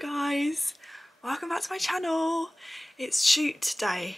Guys, welcome back to my channel. It's shoot day.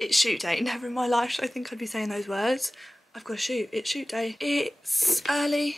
It's shoot day. Never in my life I think I'd be saying those words. I've got to shoot. It's shoot day. It's early.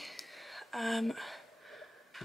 Um,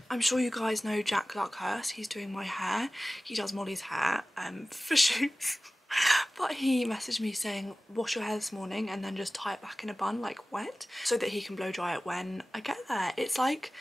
I'm sure you guys know Jack Luckhurst. He's doing my hair. He does Molly's hair um, for shoots. but he messaged me saying wash your hair this morning and then just tie it back in a bun like wet so that he can blow dry it when I get there. It's like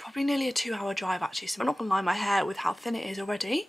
probably nearly a two hour drive actually so I'm not gonna lie my hair with how thin it is already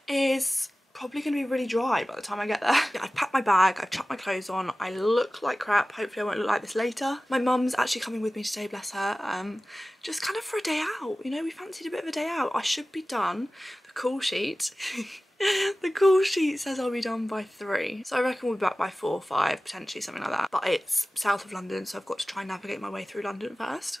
is probably gonna be really dry by the time I get there. Yeah, I've packed my bag, I've chucked my clothes on, I look like crap, hopefully I won't look like this later. My mum's actually coming with me today, bless her, um, just kind of for a day out, you know, we fancied a bit of a day out. I should be done, the call sheet the call sheet says I'll be done by three. So I reckon we'll be back by four, or five, potentially something like that. But it's south of London, so I've got to try and navigate my way through London first.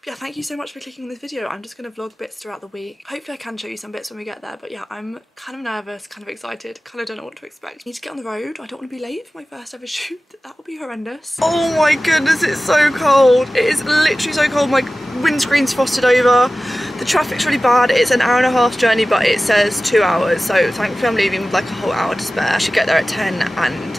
But yeah, thank you so much for clicking on this video. I'm just going to vlog bits throughout the week. Hopefully I can show you some bits when we get there. But yeah, I'm kind of nervous, kind of excited, kind of don't know what to expect. I need to get on the road. I don't want to be late for my first ever shoot. That would be horrendous. Oh my goodness, it's so cold. It is literally so cold. My windscreen's frosted over. The traffic's really bad. It's an hour and a half journey, but it says two hours. So thankfully I'm leaving with like a whole hour to spare. I should get there at 10 and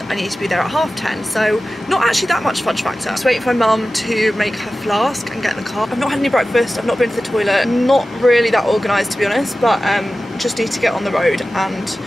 I need to be there at half 10. So not actually that much fudge factor. Just waiting for my mum to make her flask and get in the car. I've not had any breakfast. I've not been to the toilet. Not really that organised to be honest, but um, just need to get on the road and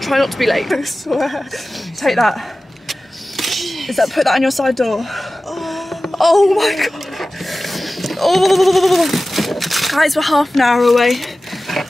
try not to be late. I swear. Take that. Is that put that on your side door? Oh, oh my god. Oh, guys, we're half an hour away.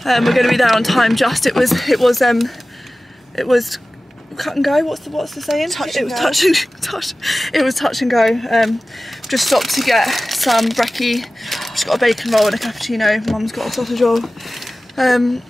Um, we're going to be there on time. Just it was it was um it was cut and go. What's the what's the saying? Touch it was go. touch and touch. It was touch and go. Um, just stopped to get some brekkie. Just got a bacon roll and a cappuccino. Mum's got a sausage roll. Um,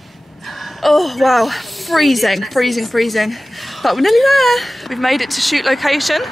oh wow, freezing, freezing, freezing. But we're nearly there. We've made it to shoot location.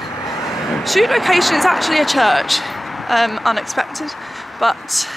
Shoot location is actually a church. Um, unexpected, but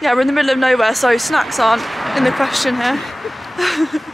yeah, we're in the middle of nowhere, so snacks aren't in the question here.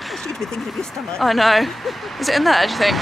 You'd be thinking of your stomach. I know. Is it in there, do you think?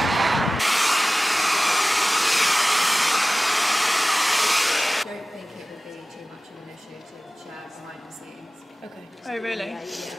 don't think it would be too much of an issue to share behind the scenes. Okay. Oh, really? Yeah, yeah.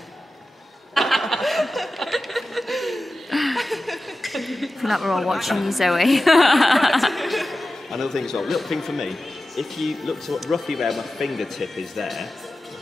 I feel like we're all watching you, Zoe. Another thing as well, little thing for me, if you look to roughly where my fingertip is there,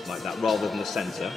like that, rather than the centre,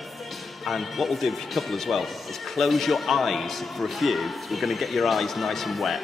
and what we'll do for a couple as well is close your eyes for a few. We're going to get your eyes nice and wet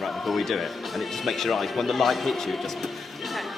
right before we do it, and it just makes your eyes when the light hits you, it just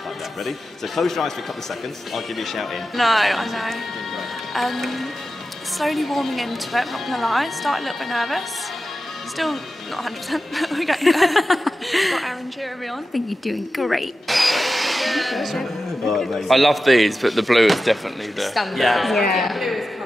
like that. Ready? So close your eyes for a couple of seconds. I'll give you a shout in. No, I know. Um, slowly warming into it, not gonna lie. Started a little bit nervous. Still not 100%, but we're getting there. Got Aaron cheering me on. I think you're doing great. Oh. I love these, but the blue is definitely the Standard. Yeah. yeah,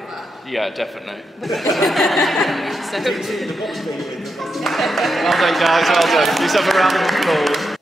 definitely. Well done, guys. Well done. Yourself a round of applause.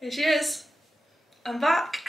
Here she is. I'm back.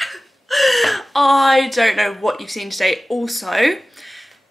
I don't know what you've seen today. Also,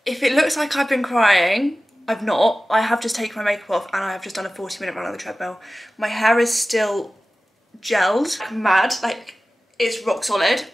if it looks like I've been crying, I've not. I have just taken my makeup off and I have just done a 40 minute run on the treadmill. My hair is still gelled, mad, like it's rock solid.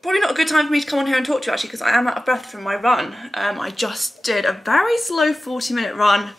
Probably not a good time for me to come on here and talk to you actually because I am out of breath from my run. Um, I just did a very slow 40 minute run.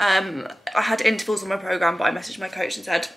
Um, I had intervals on my programme but I messaged my coach and said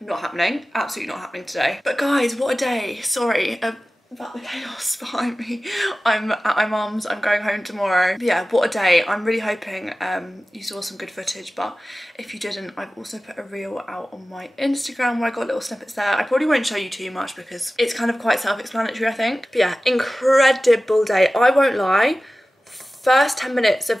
not happening, absolutely not happening today. But guys, what a day. Sorry uh, about the chaos behind me. I'm at my mum's, I'm going home tomorrow. But yeah, what a day. I'm really hoping um, you saw some good footage, but if you didn't, I've also put a reel out on my Instagram where I got little snippets there. I probably won't show you too much because it's kind of quite self-explanatory, I think. But yeah, incredible day. I won't lie, first 10 minutes of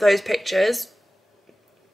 those pictures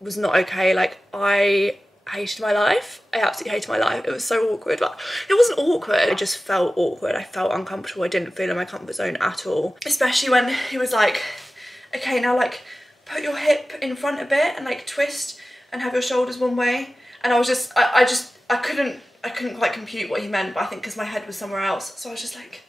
was not okay. Like I hated my life. I absolutely hated my life. It was so awkward, but it wasn't awkward. I just felt awkward. I felt uncomfortable. I didn't feel in my comfort zone at all. Especially when he was like, okay, now like put your hip in front a bit and like twist and have your shoulders one way. And I was just, I, I just, I couldn't, I couldn't quite compute what he meant, but I think because my head was somewhere else. So I was just like,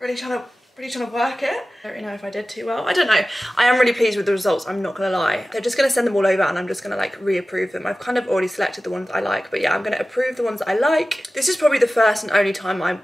really trying to really trying to work it. I don't really know if I did too well. I don't know. I am really pleased with the results, I'm not gonna lie. They're just gonna send them all over and I'm just gonna like reapprove them. I've kind of already selected the ones I like, but yeah, I'm gonna approve the ones I like. This is probably the first and only time I'm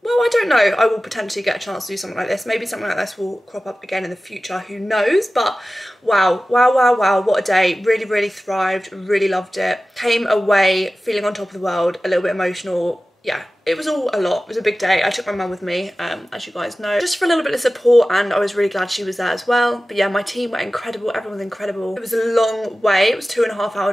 well, I don't know. I will potentially get a chance to do something like this. Maybe something like this will crop up again in the future. Who knows? But wow, wow, wow, wow. What a day. Really, really thrived. Really loved it. Came away feeling on top of the world, a little bit emotional. Yeah, it was all a lot. It was a big day. I took my mum with me, um, as you guys know, just for a little bit of support and I was really glad she was there as well. But yeah, my team were incredible. Everyone was incredible. It was a long way. It was two and a half hour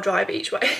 drive each way.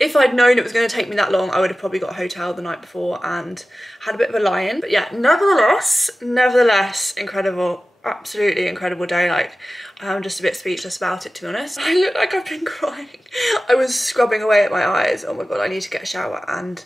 if I'd known it was going to take me that long, I would have probably got a hotel the night before and had a bit of a lie-in. But yeah, nevertheless, nevertheless, incredible absolutely incredible day like I'm just a bit speechless about it to be honest I look like I've been crying I was scrubbing away at my eyes oh my god I need to get a shower and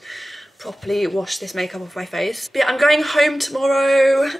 properly wash this makeup off my face. But yeah, I'm going home tomorrow.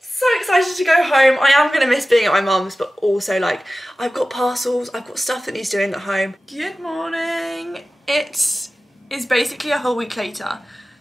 So excited to go home. I am gonna miss being at my mum's, but also like I've got parcels, I've got stuff that needs doing at home. Good morning. It is basically a whole week later.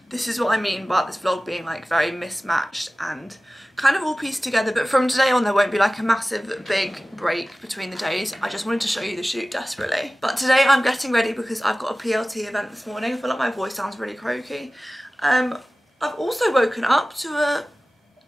This is what I mean about this vlog being like very mismatched and kind of all pieced together but from today on there won't be like a massive big break between the days. I just wanted to show you the shoot desperately. But today I'm getting ready because I've got a PLT event this morning. I feel like my voice sounds really croaky. Um, I've also woken up to a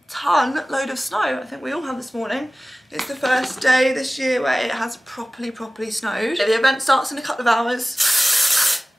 ton load of snow I think we all have this morning. It's the first day this year where it has properly properly snowed. The event starts in a couple of hours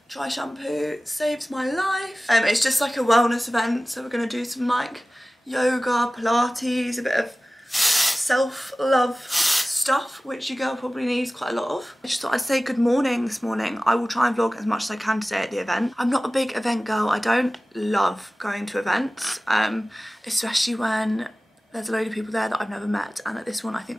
dry shampoo saves my life um, it's just like a wellness event so we're gonna do some like yoga, Pilates, a bit of self-love stuff, which your girl probably needs quite a lot of. I just thought I'd say good morning this morning. I will try and vlog as much as I can today at the event. I'm not a big event girl. I don't love going to events, um, especially when there's a load of people there that I've never met and at this one I think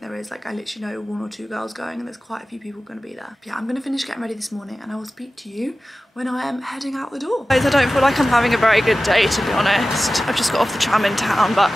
there is like I literally know one or two girls going and there's quite a few people going to be there. But yeah I'm going to finish getting ready this morning and I will speak to you when I am heading out the door. Guys I don't feel like I'm having a very good day to be honest. I've just got off the tram in town but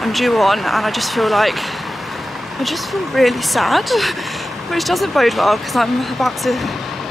I'm due on and I just feel like I just feel really sad which doesn't bode well because I'm about to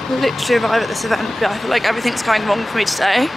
literally arrive at this event but I feel like everything's going wrong for me today.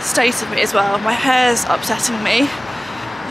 State of me as well. My hair's upsetting me.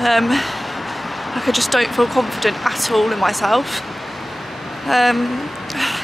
Um, like I just don't feel confident at all in myself. Um,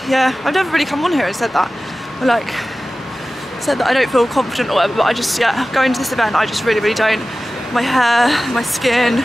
yeah, I've never really come on here and said that. Or like said that I don't feel confident or whatever, but I just, yeah, going to this event, I just really, really don't. My hair, my skin,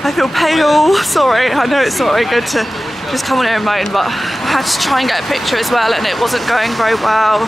I feel pale. Sorry, I know it's not very good to just come on here and moan, but I had to try and get a picture as well and it wasn't going very well.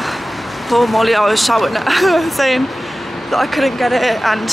Poor Molly, I was shouting at her saying that I couldn't get it and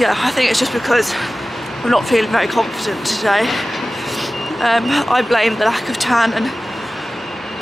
yeah, I think it's just because I'm not feeling very confident today. Um, I blame the lack of tan and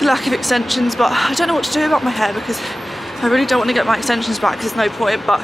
the lack of extensions, but I don't know what to do about my hair because I really don't want to get my extensions back because there's no point, but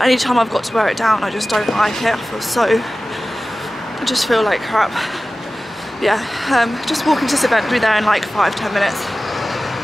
anytime I've got to wear it down, I just don't like it. I feel so, I just feel like crap. Yeah, um, just walking to this event, be there in like five, ten minutes.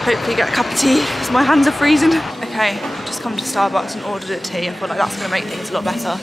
Hopefully get a cup of tea because my hands are freezing. Okay, just come to Starbucks and ordered a tea. I feel like that's gonna make things a lot better.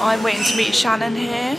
I'm waiting to meet Shannon here.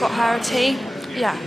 Got her a tea. Yeah.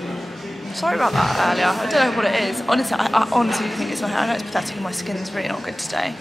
Sorry about that earlier. I don't know what it is. Honestly, I, I honestly think it's my hair. I know it's pathetic and my skin's really not good today.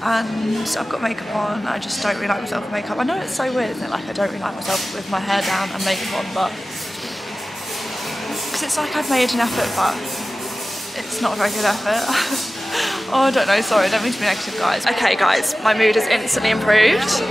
And I've got makeup on. I just don't really like myself with makeup. I know it's so weird, isn't it? Like I don't really like myself with my hair down and makeup on, but because it's like I've made an effort, but it's not a very good effort. oh, I don't know, sorry, I don't mean to be negative, guys. Okay, guys, my mood has instantly improved.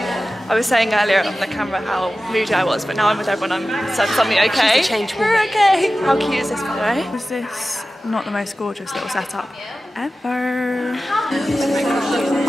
I was saying earlier on the camera how moody I was, but now I'm with everyone, I'm suddenly okay. She's a change We're okay. How cute is this, by the way? Is this not the most gorgeous little setup ever?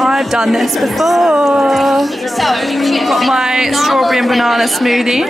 I've done this before. So, Got my strawberry and banana smoothie.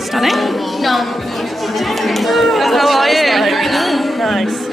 Stunning. No. How are you? Nice. It?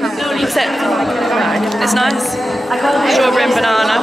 It's nice. Strawberry and banana.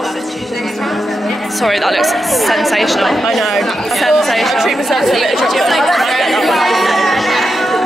Sorry, that looks sensational. I know. Sensational. I treat myself to a bit of chocolate.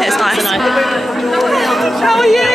It's nice. How are you?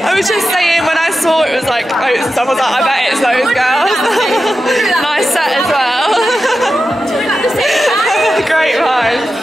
I was just saying when I saw it was like oh, stuff, like, I bet it's those girls. nice set as well. Great vibes.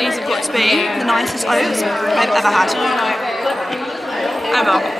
These have got to be the nicest oats I've ever had. Ever.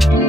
Thank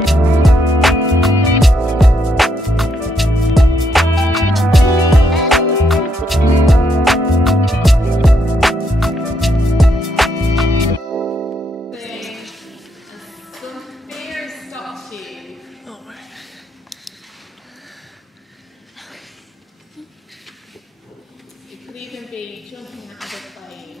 even be jumping out of a plane.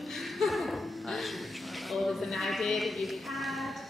or there's an idea that you've had.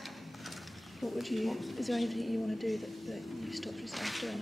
What would you? Is there anything you want to do that, that you stopped yourself doing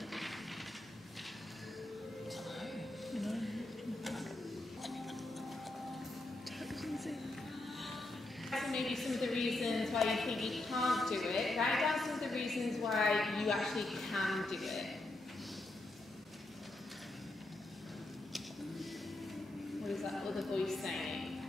What is that voice saying?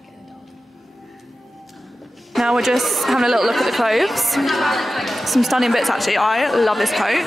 Now we're just having a little look at the clothes. Some stunning bits actually. I love this coat.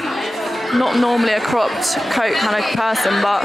Not normally a cropped coat kind of person, but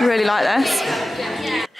really like this.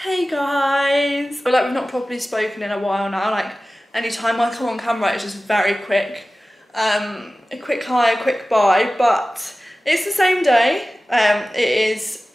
Hey guys! I feel like we've not properly spoken in a while now. Like anytime I come on camera, it's just very quick. Um, a quick hi, a quick bye, but it's the same day. Um, it is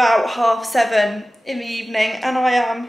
about half seven in the evening, and I am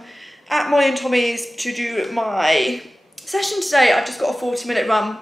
at Molly and Tommy's to do my session today. I've just got a 40 minute run,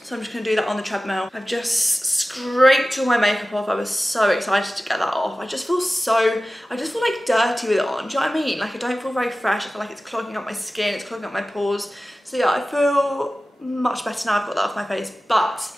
so I'm just gonna do that on the treadmill. I've just scraped all my makeup off. I was so excited to get that off. I just feel so, I just feel like dirty with it on. Do you know what I mean? Like I don't feel very fresh. I feel like it's clogging up my skin, it's clogging up my pores. So yeah, I feel much better now I've got that off my face. But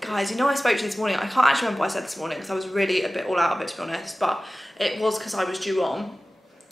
guys, you know I spoke to you this morning. I can't actually remember what I said this morning because I was really a bit all out of it to be honest. But it was because I was due on.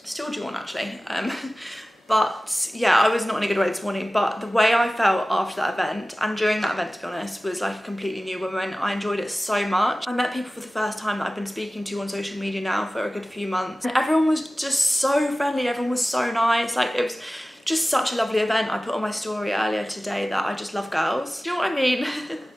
Still due on actually. Um, but yeah, I was not in a good way this morning. But the way I felt after that event and during that event, to be honest, was like a completely new woman. I enjoyed it so much. I met people for the first time that I've been speaking to on social media now for a good few months. And everyone was just so friendly. Everyone was so nice. Like it was just such a lovely event. I put on my story earlier today that I just love girls. Do you know what I mean?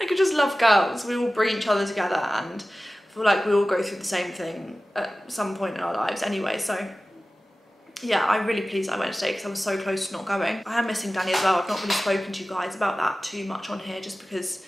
I could just love girls. We all bring each other together and feel like we all go through the same thing at some point in our lives anyway. So yeah, I'm really pleased I went today because I was so close to not going. I am missing Danny as well. I've not really spoken to you guys about that too much on here just because,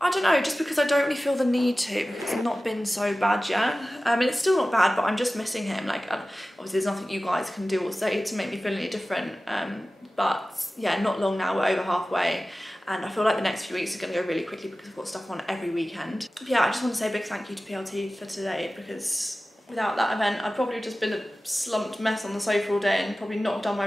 I don't know, just because I don't really feel the need to because it's not been so bad yet. I mean, it's still not bad, but I'm just missing him. Like, uh, obviously there's nothing you guys can do or say to make me feel any different. Um, but yeah, not long now, we're over halfway. And I feel like the next few weeks are going to go really quickly because I've got stuff on every weekend. But yeah, I just want to say a big thank you to PLT for today because without that event, I'd probably just been a slumped mess on the sofa all day and probably not done my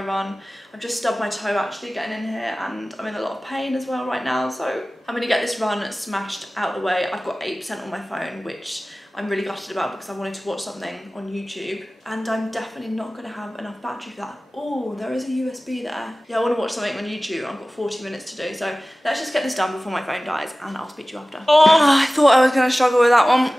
run. I've just stubbed my toe actually getting in here and I'm in a lot of pain as well right now. So I'm gonna get this run smashed out the way. I've got 8% on my phone, which I'm really gutted about because I wanted to watch something on YouTube and I'm definitely not gonna have enough battery for that. Oh, there is a USB there. Yeah, I wanna watch something on YouTube. I've got 40 minutes to do. So let's just get this done before my phone dies and I'll speak to you after. Oh, I thought I was gonna struggle with that one.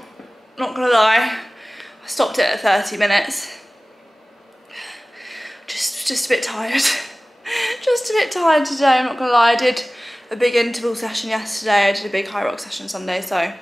Not gonna lie. I stopped it at 30 minutes. Just, just a bit tired. just a bit tired today, I'm not gonna lie. I did a big interval session yesterday. I did a big Hyrox session Sunday, so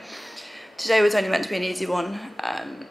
today was only meant to be an easy one. Um,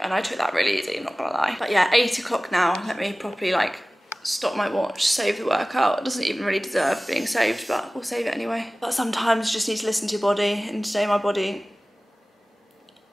and I took that really easy, I'm not gonna lie. But yeah, eight o'clock now. Let me properly like stop my watch, save the workout. It doesn't even really deserve being saved, but we'll save it anyway. But sometimes you just need to listen to your body, and today my body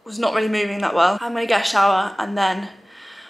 was not really moving that well. I'm gonna get a shower and then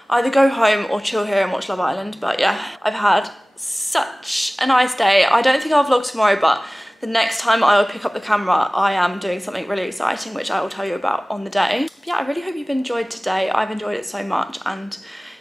either go home or chill here and watch Love Island. But yeah, I've had such a nice day. I don't think I'll vlog tomorrow, but the next time I will pick up the camera, I am doing something really exciting, which I will tell you about on the day. But yeah, I really hope you've enjoyed today. I've enjoyed it so much and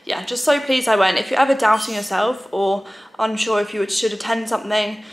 yeah, just so pleased I went. If you're ever doubting yourself or unsure if you should attend something,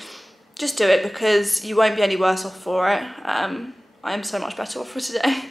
just do it because you won't be any worse off for it. Um, I am so much better off for today.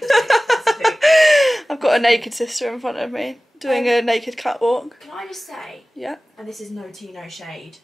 I've got a naked sister in front of me doing a naked catwalk. Can I just say, Yeah. and this is no tea, no shade,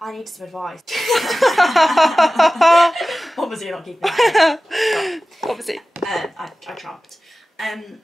I need some advice. Obviously, you're not keeping that. Obviously. uh, I, I trumped. Um,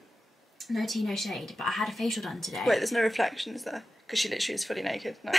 no tea, no shade, but I had a facial done today. Wait, there's no reflections there. Because she literally is fully naked. No.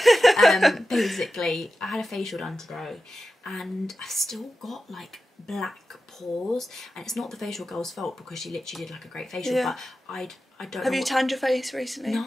um, basically, I had a facial done today, and I've still got like black pores, and it's not the facial girl's fault because she literally did like a great facial. Yeah. But I'd, I don't. Have you what- tanned your face recently? No,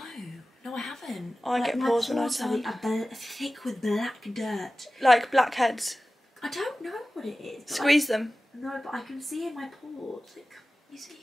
no, I haven't. Oh, I Like, get pores when I are tan. thick with black dirt. Like blackheads. I don't know what it is. but I- Squeeze them. no, but I can see in my pores. Like, you see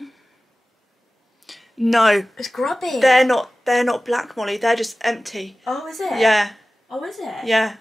it? No, It's grubby. they're not. They're not black, Molly. They're just empty. Oh, is it? Yeah, Oh, is it? yeah.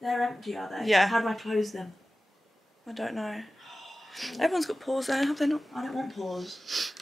They're empty, are they? Yeah. How do I close them? I don't know. Everyone's got pores there, have they not? I don't want pores.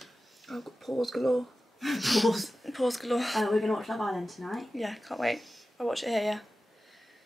I've got pores galore. Pores. Pores galore. Uh, we're gonna watch Love Island tonight. Yeah, can't wait. I'll watch it here, yeah.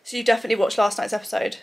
So you definitely watched last night's episode.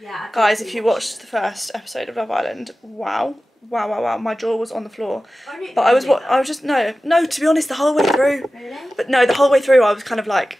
Yeah. I Guys, if you watched the first episode of Love Island, wow. Wow, wow, wow. My jaw was on the floor. Only But I was what I was just no, no, to be honest, the whole way through. Really? But no, the whole way through I was kind of like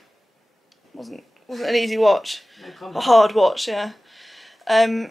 wasn't wasn't an easy watch. No A hard watch, yeah. Um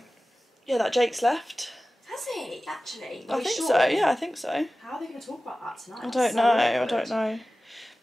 yeah, that Jake's left. Has he actually? I Are you think sure? so, yeah, I think so. How are they going to talk about that tonight? I don't so know, I don't know.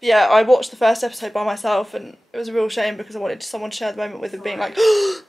But yeah, I watched the first episode by myself and it was a real shame because I wanted someone to share the moment with them being like, no,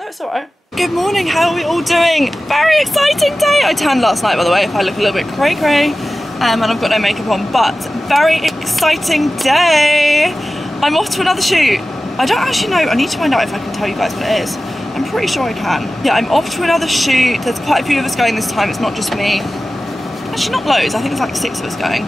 it's alright. Good morning, how are we all doing? Very exciting day! I tanned last night, by the way, if I look a little bit cray cray. Um, and I've got no makeup on, but very exciting day! I'm off to another shoot. I don't actually know, I need to find out if I can tell you guys what it is. I'm pretty sure I can. Yeah, I'm off to another shoot. There's quite a few of us going this time, it's not just me. Actually, not loads. I think there's like six of us going.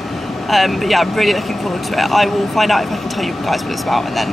Um, but yeah, I'm really looking forward to it. I will find out if I can tell you guys what it's about and then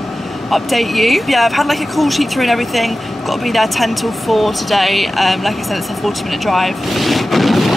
update you. Yeah, I've had like a call sheet through and everything. Got to be there 10 till 4 today. Um, like I said, it's a 40 minute drive.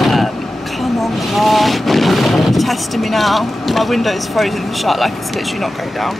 Um, come on, car. You're testing me now. My window's frozen shut, like it's literally not going down.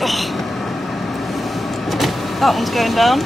Ugh. That one's going down.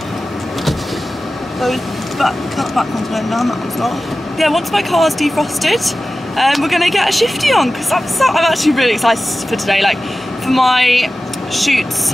Those back, back one's going down, that one's not. Yeah, once my car's defrosted, um, we're gonna get a shifty on because I'm, so, I'm actually really excited for today. Like for my shoots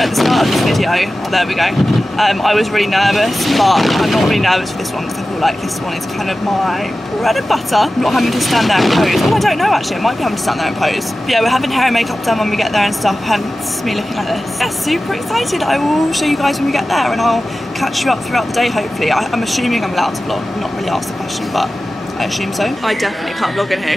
at the start of this video, oh there we go. Um, I was really nervous, but I'm not really nervous for this one because like this one is kind of my bread and butter. I'm not having to stand there and pose. Oh, I don't know actually. I might be having to stand there and pose. But yeah, we're having hair and makeup done when we get there and stuff. Hence me looking like this. Yeah, super excited. I will show you guys when we get there, and I'll catch you up throughout the day. Hopefully, I, I'm assuming I'm allowed to vlog. I'm not really asked the question, but. I assume so. I definitely can't vlog in here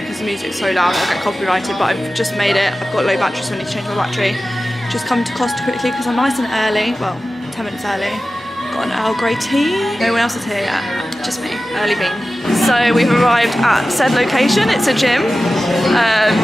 because the music's so loud I'll get copyrighted but I've just made it. I've got low battery so I need to change my battery. Just come to Costa quickly because I'm nice and early. Well, 10 minutes early. Got an Earl Grey tea. No one else is here yet. Just me, early bean. So we've arrived at said location. It's a gym. Um,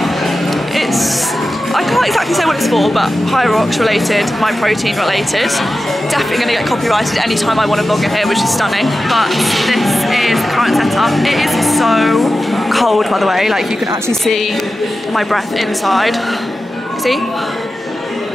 it's, I can't exactly say what it's for, but High related, Myprotein related. Definitely gonna get copyrighted anytime I want to vlog in here, which is stunning. But this is the current setup. It is so cold, by the way. Like you can actually see my breath inside. See?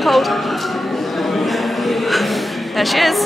Cold. There she is.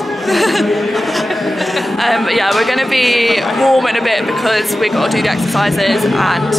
um, but yeah, we're going to be warm in a bit because we've got to do the exercises and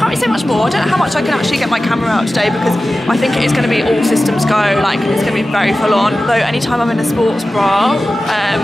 can't really say much more. I don't know how much I can actually get my camera out today because I think it is going to be all systems go. Like it's going to be very full on. Though anytime I'm in a sports bra um,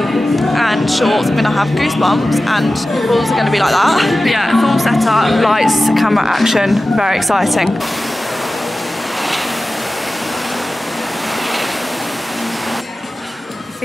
and shorts, I'm going to have goosebumps and balls are going to be like that. But yeah, full setup, lights, camera action, very exciting.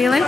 Feeling? I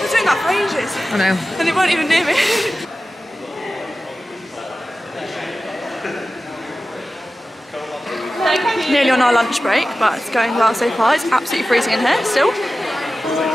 was doing that for ages. I know. And it weren't even near me. Nearly on our lunch break, but it's going well so far. It's absolutely freezing in here still.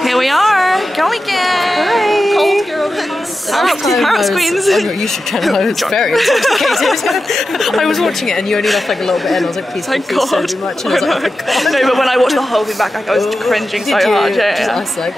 Here we are. Go again. Hi. Cold girls. Carrots, carrots queens. on your YouTube channel. I was oh, very intoxicated. I was watching it and you only left like a little bit and I was like, please, Thank please, God. don't much. And I was like, oh God. no, but when I watched the whole thing back, like, I was oh, cringing so you? hard. Yeah, Just us like,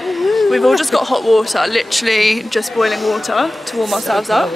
We've all just got hot water, literally just boiling water to warm ourselves up.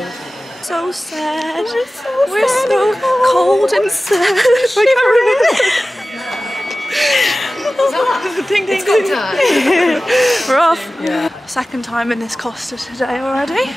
So sad. We're so cold and sad. Like, I remember. Ding, ding, ding. We're off. Second time in this Costa today already.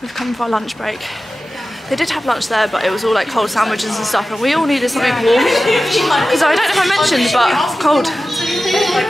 We've come for our lunch break. They did have lunch there, but it was all like cold sandwiches and stuff, and we all needed something warm. Because I don't know if I mentioned, but cold.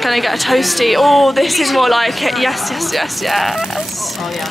Can I get a toasty. Oh, this is more like it. Yes, yes, yes, yes. Oh yeah.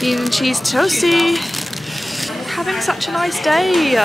Bean and cheese toasty. having such a nice day.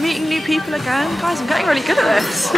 Meeting new people again. Guys, I'm getting really good at this.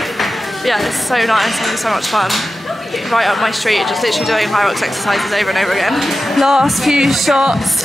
Yeah, it's so nice, having so much fun. Right up my street, just literally doing Hyrox exercises over and over again. Last few shots.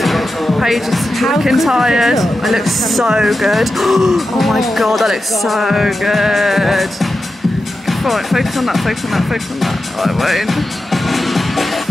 Paige is looking tired. I look so good. Oh my god, that looks so good. Right, focus on that, focus on that, focus on that. Oh, I won't.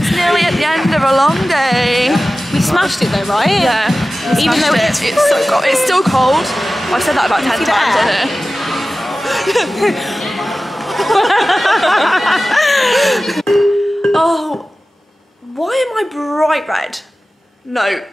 It's nearly at the end of a long day. We smashed it though, right? Yeah. Even though it, it's it's so cold. It's still cold. I've said that about ten times on here. oh, why am I bright red? No.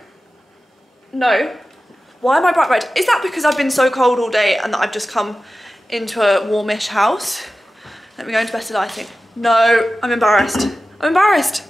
No. Why am I bright red? Is that because I've been so cold all day and that I've just come into a warmish house? Let me go into better lighting. No, I'm embarrassed. I'm embarrassed.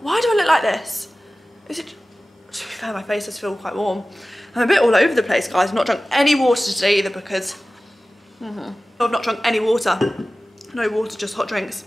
Why do I look like this? Is it? To be fair, my face does feel quite warm. I'm a bit all over the place, guys. I've not drunk any water today either because Mhm. I've not drunk any water. No water, just hot drinks.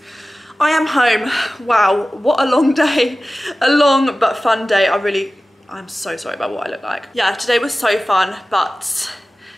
I am home. Wow, what a long day. A long but fun day. I really, I'm so sorry about what I look like. Yeah, today was so fun, but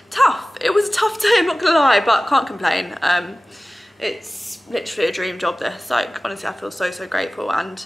tough. It was a tough day, I'm not gonna lie, but can't complain. Um, it's literally a dream job this. Like, honestly, I feel so, so grateful. And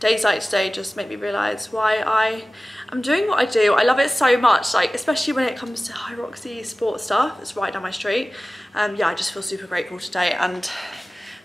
days like today just make me realise why I am doing what I do. I love it so much, like, especially when it comes to high roxy sports stuff. It's right down my street. Um, yeah, I just feel super grateful today. And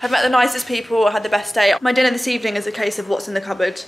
I've met the nicest people, had the best day. My dinner this evening is a case of what's in the cupboard.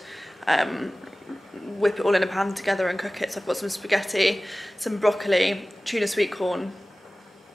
Um, whip it all in a pan together and cook it. So I've got some spaghetti, some broccoli, tuna sweet corn,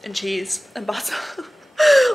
and cheese and butter.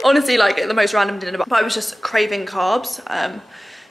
Honestly, like the most random dinner, but I was just craving carbs. Um,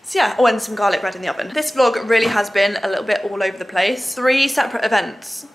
so yeah, oh, and some garlic bread in the oven. This vlog really has been a little bit all over the place. Three separate events.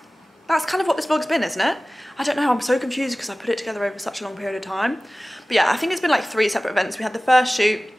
That's kind of what this vlog's been, isn't it? I don't know, I'm so confused because I put it together over such a long period of time. But yeah, I think it's been like three separate events. We had the first shoot,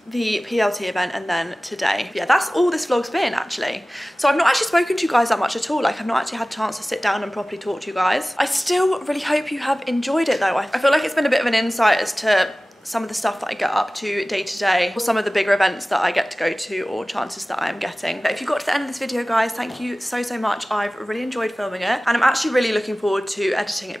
the PLT event and then today. Yeah, that's all this vlog's been actually. So I've not actually spoken to you guys that much at all. Like I've not actually had a chance to sit down and properly talk to you guys. I still really hope you have enjoyed it though. I I feel like it's been a bit of an insight as to some of the stuff that I get up to day to day or some of the bigger events that I get to go to or chances that I am getting. But if you got to the end of this video guys, thank you so, so much. I've really enjoyed filming it and I'm actually really looking forward to editing it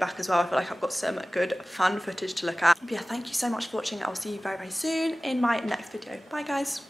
back as well. I feel like I've got some good fun footage to look at. But yeah, thank you so much for watching. I'll see you very, very soon in my next video. Bye guys.